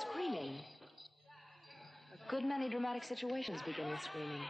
screaming. A good many dramatic situations begin with screaming.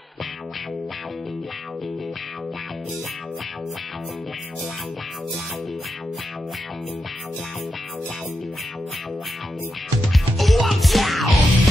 Watch out!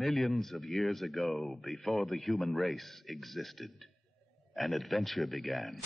Millions of years ago, before the human race existed, an adventure began.